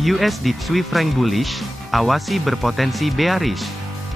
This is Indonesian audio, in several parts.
USD Swiss franc bullish, awasi berpotensi bearish.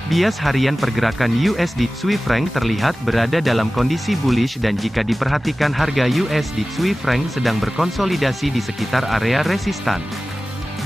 Bias harian pergerakan USD Swiss franc terlihat berada dalam kondisi bullish dan jika diperhatikan harga USD Swiss franc sedang berkonsolidasi di sekitar area resistan.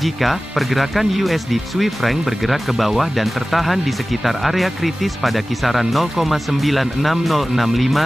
Jika pergerakan USD Swiss franc bergerak ke bawah dan tertahan di sekitar area kritis pada kisaran 0,96065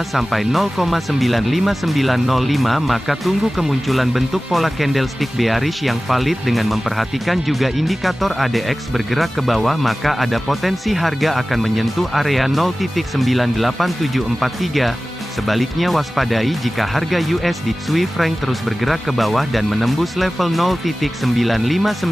sampai 0,95905 maka tunggu kemunculan bentuk pola candlestick bearish yang valid dengan memperhatikan juga indikator ADX bergerak ke bawah maka ada potensi harga akan menyentuh area 0.98743 Sebaliknya waspadai jika harga USD Swiss franc terus bergerak ke bawah dan menembus level 0.95905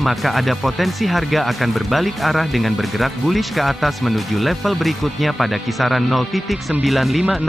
maka ada potensi harga akan berbalik arah dengan bergerak bullish ke atas menuju level berikutnya pada kisaran 0.95645.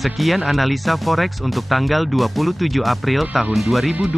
Sekian analisa forex untuk tanggal 27 April tahun 2022.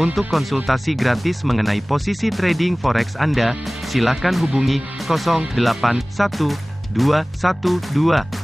Untuk konsultasi gratis mengenai posisi trading forex Anda, silakan hubungi 081212 983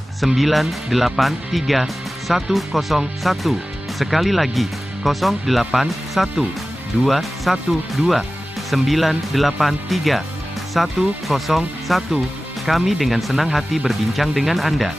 101. Sekali lagi, 081 212 983 101. Kami dengan senang hati berbincang dengan Anda.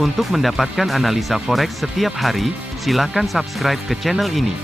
Untuk mendapatkan analisa forex setiap hari, silakan subscribe ke channel ini.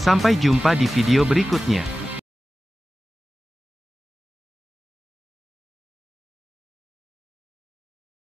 Sampai jumpa di video berikutnya.